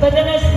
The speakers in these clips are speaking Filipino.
But then as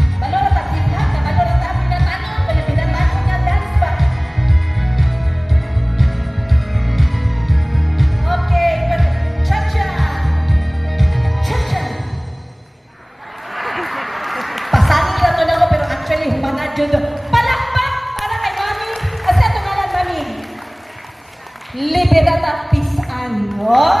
Oh,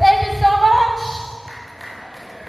thank you so much.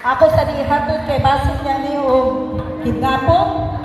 Ako sa dihatod kay Basin niya ni o kidnapong.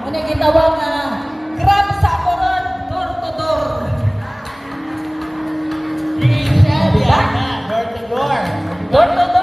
Muna gitawag nga grab sa ako ron, door to door. Door to door. Door to door,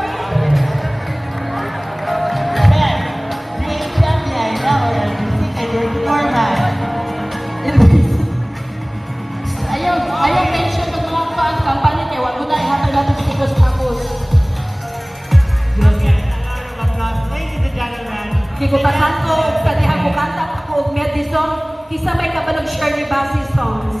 song, kisa may kabalog Shirley Bassey songs.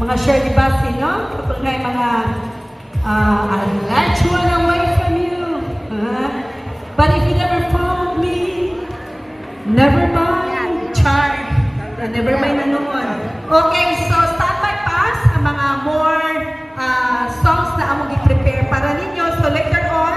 Mga Shirley Bassey, no? Kapag yung mga uh, I let you away from you. Huh? But if you never found me, never mind, char. Uh, never mind na noon. Okay, so stand by pass ang mga more uh, songs na among i-prepare para ninyo. So later on,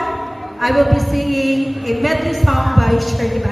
I will be singing a medley song by Shirley Bassey.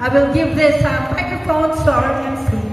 I will give this uh, microphone to our MC.